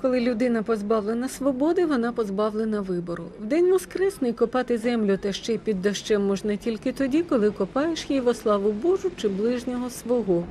Коли людина позбавлена свободи, вона позбавлена вибору. В день воскресний копати землю та ще й під дощем можна тільки тоді, коли копаєш її во славу Божу чи ближнього свого.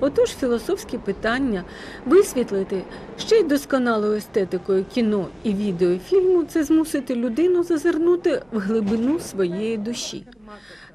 Отож, філософські питання висвітлити ще й досконалою естетикою кіно і відеофільму це змусити людину зазирнути в глибину своєї душі.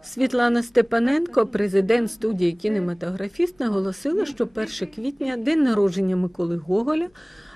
Світлана Степаненко, президент студії кінематографіст, наголосила, що 1 квітня день народження Миколи Гоголя,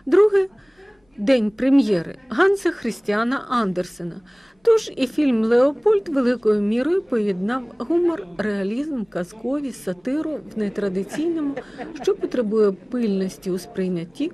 друге день прем'єри Ганса Христіана Андерсена. Тож і фільм Леопольд великою мірою поєднав гумор, реалізм, казковість, сатиру в нетрадиційному, що потребує пильності у сприйнятті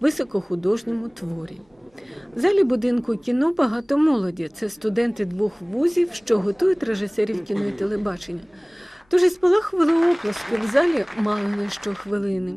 високохудожньому творі. В залі будинку кіно багато молоді. Це студенти двох вузів, що готують режисерів кіно і телебачення. Тож і спалахували оплески в залі мало не щохвилини.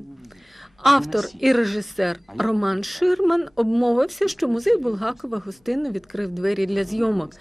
Автор і режисер Роман Ширман обмовився, що музей Булгакова гостинно відкрив двері для зйомок.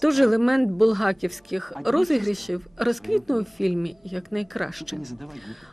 Тож елемент булгаківських розігрішів розквітнув у фільмі як найкраще.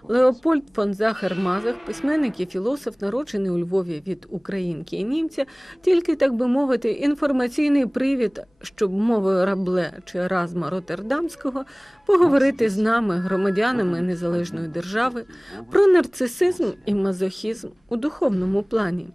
Леопольд фон Захар Мазах, письменник і філософ, народжений у Львові від українки і німця, тільки так би мовити, інформаційний привід, щоб мовою Рабле чи Еразма Роттердамського поговорити з нами, громадянами незалежної держави, про нарцисизм і мазохізм у духовному плані.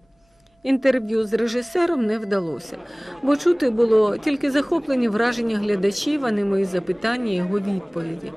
Інтерв'ю з режисером не вдалося, бо чути було тільки захоплені враження глядачів, а не мої запитання і його відповіді.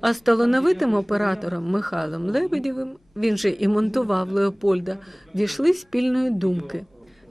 А з талановитим оператором Михайлом Лебедєвим, він же і монтував Леопольда, дійшли спільної думки.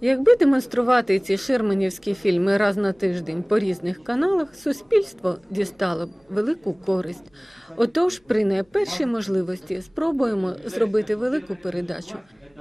Якби демонструвати ці шерманівські фільми раз на тиждень по різних каналах, суспільство дістало б велику користь. Отож, при найпершій можливості спробуємо зробити велику передачу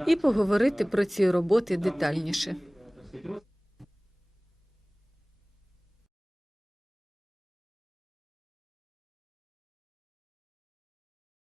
і поговорити про ці роботи детальніше.